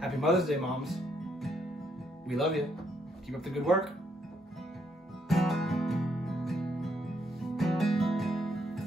Happy Mother's Day, moms. We love you. Keep up the good work.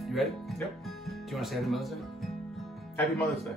You ready? Yep. Do you want to say Happy Mother's Day? Happy Mother's Day.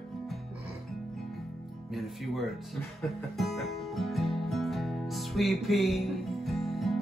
In a few words. Sweet pea,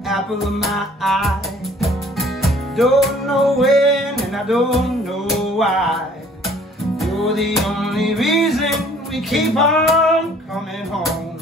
apple of my eye. Don't know when and I don't know why. You're the only reason we keep on coming home.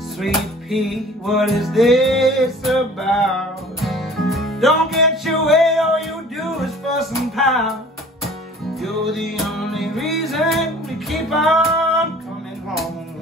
Sweet pea, what is this about? Don't get your way, all you do is fuss and pout. You're the only reason we keep on coming home.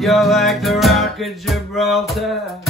You're like the rock of Gibraltar.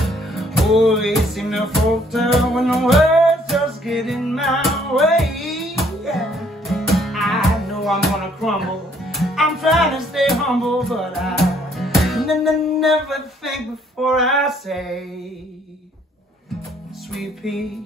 Always seem to falter when the words just get in my way. I know I'm gonna crumble. I'm trying to stay humble, but I never think before I say, Sweet pea,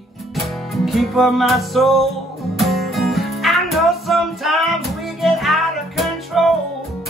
keep up my soul. I know sometimes we get out of control.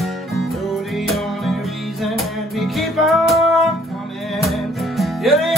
You're the only reason that we keep on coming.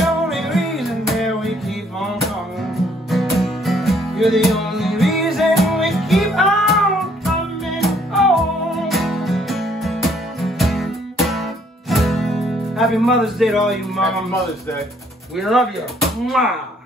You're the only reason we keep on coming home. Happy Mother's Day to all you Happy. Mother's Day. We love you. Mwah.